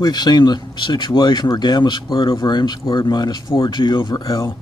we've seen the situation where gamma squared over m squared minus 4g over L,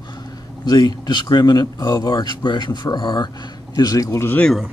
the discriminant of our expression for R, is equal to zero.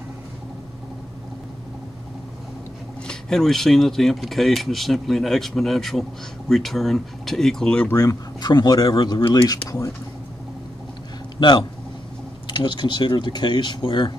And we've seen that the implication is simply an exponential return to equilibrium from whatever the release point. Now, let's consider the case where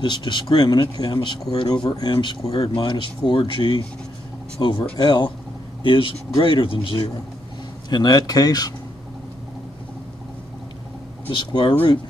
this discriminant, gamma squared over m squared minus 4g over L, is greater than 0. In that case, the square root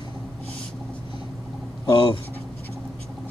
of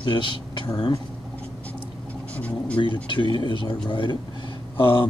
this term I won't read it to you as I write it, uh,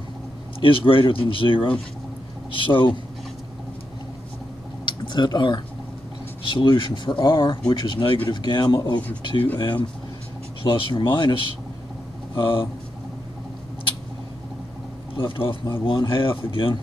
is greater than 0. So that our solution for r, which is negative gamma over 2m plus or minus, uh, left off my 1 half again,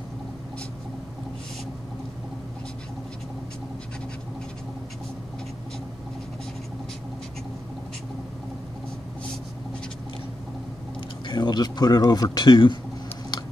Okay, I'll just put it over 2.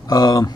Um,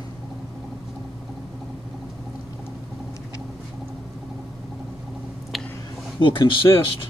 will consist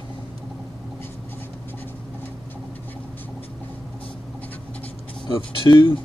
of two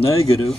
negative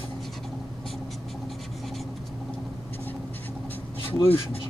solutions.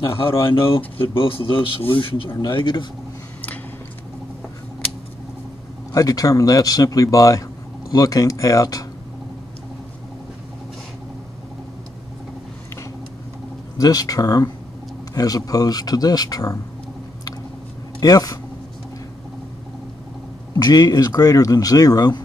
Now how do I know that both of those solutions are negative? I determine that simply by looking at this term as opposed to this term. If g is greater than 0,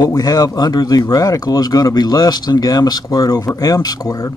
what we have under the radical is going to be less than gamma squared over m squared,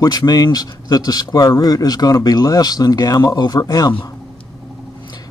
which means that the square root is going to be less than gamma over m.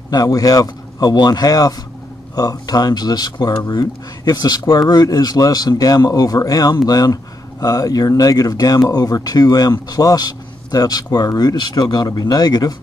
Now we have a 1 half uh, times this square root. If the square root is less than gamma over m, then uh, your negative gamma over 2m plus that square root is still going to be negative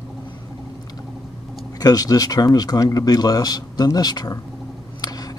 because this term is going to be less than this term.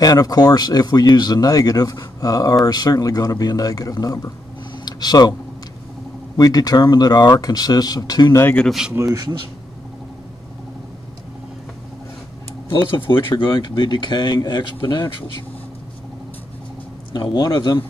And of course, if we use the negative, uh, r is certainly going to be a negative number. So, we determine that r consists of two negative solutions both of which are going to be decaying exponentials. Now one of them,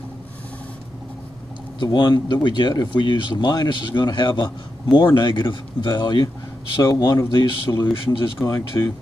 the one that we get if we use the minus, is going to have a more negative value, so one of these solutions is going to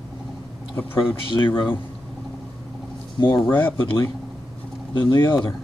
approach zero more rapidly than the other.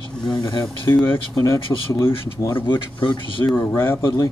So we're going to have two exponential solutions, one of which approaches zero rapidly,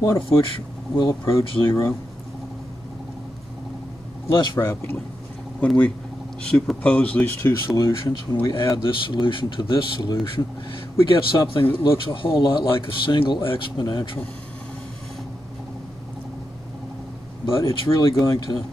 one of which will approach zero less rapidly. When we superpose these two solutions, when we add this solution to this solution, we get something that looks a whole lot like a single exponential. But it's really going to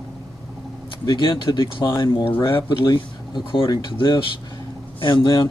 begin to decline more rapidly according to this, and then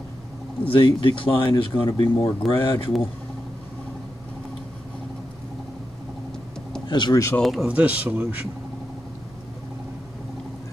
the decline is going to be more gradual as a result of this solution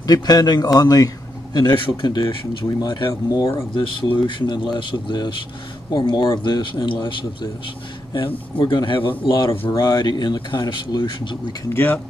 depending on the initial conditions, we might have more of this solution and less of this, or more of this and less of this. And we're going to have a lot of variety in the kind of solutions that we can get,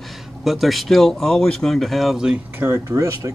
but they're still always going to have the characteristic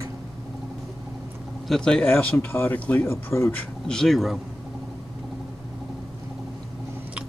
that they asymptotically approach zero.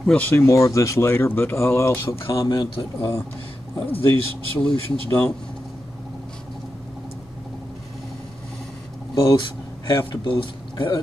We'll see more of this later, but I'll also comment that uh, uh, these solutions don't both have to both uh,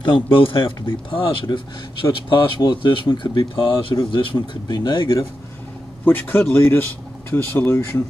don't both have to be positive. So it's possible that this one could be positive, this one could be negative, which could lead us to a solution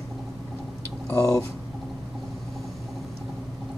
of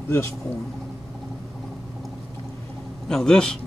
this form. Now this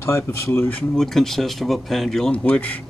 type of solution would consist of a pendulum which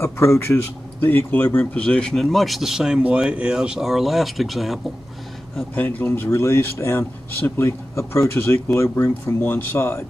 approaches the equilibrium position in much the same way as our last example A pendulum is released and simply approaches equilibrium from one side.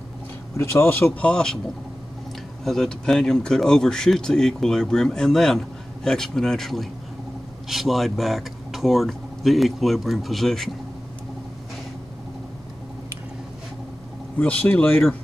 But it's also possible that the pendulum could overshoot the equilibrium and then exponentially slide back toward the equilibrium position. We'll see later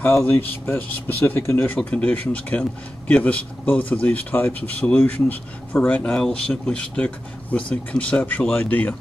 how the spe specific initial conditions can give us both of these types of solutions. For right now, we'll simply stick with the conceptual idea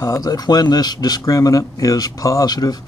uh, that when this discriminant is positive,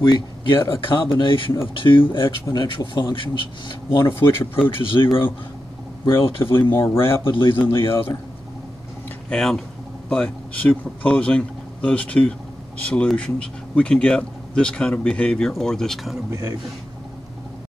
we get a combination of two exponential functions, one of which approaches zero relatively more rapidly than the other. And by superposing those two solutions, we can get this kind of behavior or this kind of behavior.